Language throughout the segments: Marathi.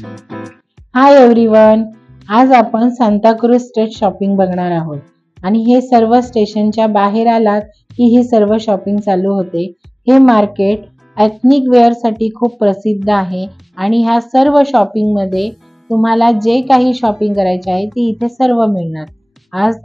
हाय एव्हरीवन आज आपण सांताक्रूज स्टेट शॉपिंग बघणार आहोत. आणि हे सर्व स्टेशनच्या बाहेर आलात की ही सर्व शॉपिंग चालू होते. हे मार्केट एथनिक वेअरसाठी खूप प्रसिद्ध आहे. आणि ह्या सर्व शॉपिंगमध्ये तुम्हाला जे काही शॉपिंग करायचे आहे ती इथे सर्व मिळणार. आज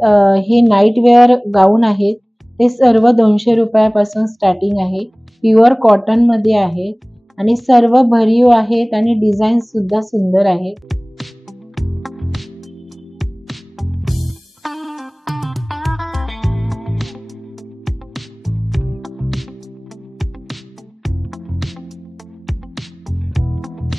हे नाईट वेअर गाऊन आहेत. ते सर्व दोनशे रुपयापासून स्टार्टिंग आहे. प्युअर कॉटनमध्ये आहे. आणि सर्व भरीव आहेत आणि डिझाईन सुद्धा सुंदर आहेत.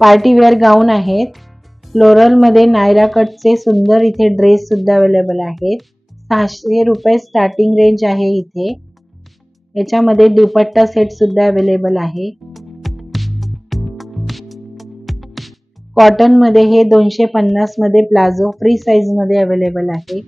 पार्टीवेअर गाऊन आहेत. फ्लोरलमध्ये नायरा कटचे सुंदर इथे ड्रेस सुद्धा अवेलेबल आहेत. सहाशे रुपये स्टार्टिंग रेंज आहे इथे. याच्यामध्ये दुपट्टा सेट सुद्धा अवेलेबल आहे. कॉटनमध्ये हे दोनशे पन्नासमध्ये प्लाझो फ्री साइजमध्ये अवेलेबल आहे.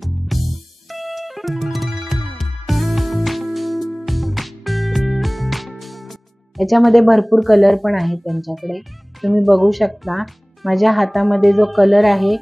याच्यामध्ये भरपूर कलर पण आहेत त्यांच्याकडे. तुम्ही बघू शकता माझ्या हातामध्ये जो कलर आहे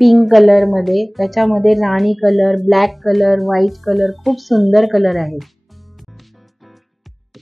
पिंक कलरमध्ये त्याच्यामध्ये राणी colour black colour white colour खूप सुंदर कलर आहे.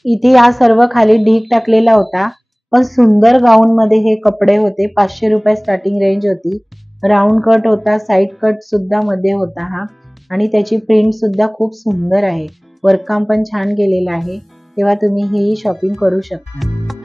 इथे हा सर्व खाली ढीक टाकलेला होता पण सुंदर गाऊन मध्ये हे कपडे होते पाचशे रुपये स्टार्टिंग रेंज होती. राऊंड कट होता साईड कट सुद्धा मध्ये होता हा आणि त्याची प्रिंट सुद्धा खूप सुंदर आहे. वर्ककाम पण छान केलेलं आहे तेव्हा तुम्ही ही शॉपिंग करू शकता.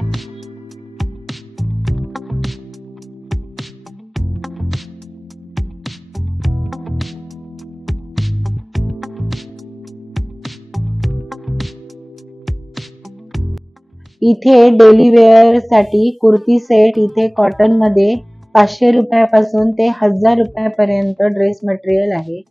इथे डेली वेअरसाठी कुर्ती सेट इथे कॉटनमध्ये पाचशे रुपयापासून ते हजार रुपयापर्यंत ड्रेस मटेरियल आहे.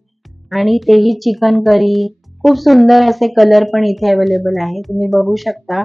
आणि तेही चिकन करी खूप सुंदर असे कलर पण इथे अवेलेबल आहे. तुम्ही बघू शकता.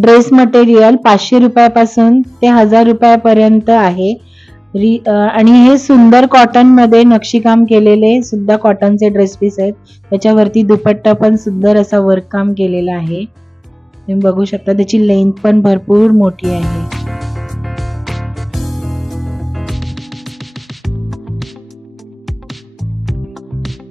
ड्रेस मटेरियल पाचशे रुपयापासून ते हजार रुपयापर्यंत आहे. री आणि हे सुंदर कॉटनमध्ये नक्षीकाम केलेले सुद्धा कॉटनचे ड्रेस पीस आहेत. त्याच्यावरती दुपट्टा पण सुंदर असा वर्क काम केलेला आहे. तुम्ही बघू शकता त्याची लेंथ पण भरपूर मोठी आहे.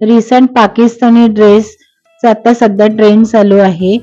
रिसेंट पाकिस्तानी ड्रेस आता सध्या ट्रेंड चालू आहे.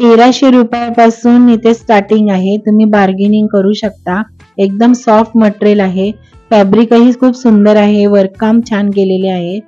तेराशे रुपयापासून इथे स्टार्टिंग आहे. तुम्ही बार्गेनिंग करू शकता. एकदम सॉफ्ट मटेरियल आहे. फॅब्रिकही खूप सुंदर आहे. वर्ककाम छान केलेले आहे.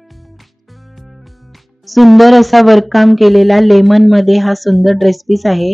सुंदर असा वर्ककाम केलेला लेमनमध्ये हा सुंदर ड्रेस पीस आहे.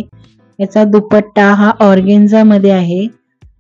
याचा दुपट्टा हा ऑर्गेन्झा मध्ये आहे.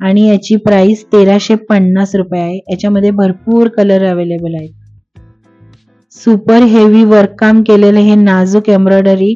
आणि याची प्राइस तेराशे पन्नास रुपये आहे. याच्यामध्ये भरपूर कलर अवेलेबल आहेत. सुपर हेवी वर्क काम केलेलं हे नाजूक एम्ब्रॉयडरी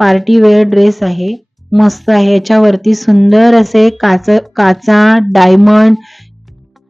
पार्टी वेअर ड्रेस आहे. मस्त आहे. याच्यावरती सुंदर असे काच काचा डायमंड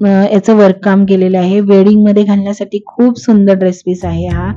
याचं वर्क काम केलेलं आहे. वेडिंगमध्ये घालण्यासाठी खूप सुंदर ड्रेस पीस आहे हा.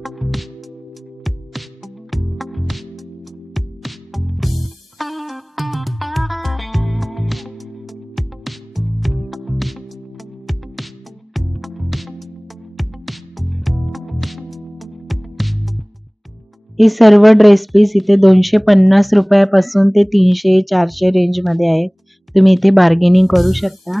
ही सर्व ड्रेस पीस इथे दोनशे पन्नास रुपयापासून ते तीनशे चारशे रेंजमध्ये आहेत. तुम्ही इथे बार्गेनिंग करू शकता.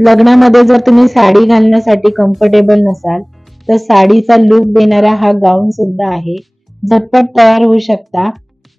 लग्नामध्ये जर तुम्ही साडी घालण्यासाठी कम्फर्टेबल नसाल तर साडीचा लुक देणारा हा गाऊन सुद्धा आहे. झटपट तयार होऊ शकता.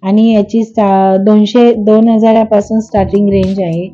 आणि याची दोनशे दोन हजारापासून स्टार्टिंग रेंज आहे.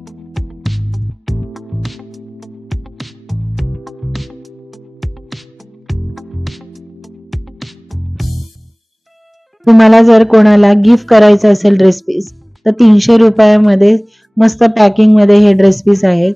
तुम्हाला जर कोणाला गिफ्ट करायचं असेल ड्रेस पीस तर तीनशे रुपयामध्ये मस्त पॅकिंगमध्ये हे ड्रेस पीस आहेत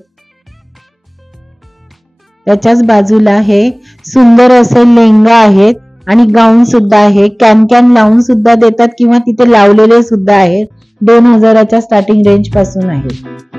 त्याच्याच बाजूला हे सुंदर असे लेंगा आहेत. आणि गाऊन सुद्धा आहे. कॅन कॅन लावून सुद्धा देतात किंवा तिथे लावलेले सुद्धा आहेत दोन हजाराच्या स्टार्टिंग रेंजपासून आहेत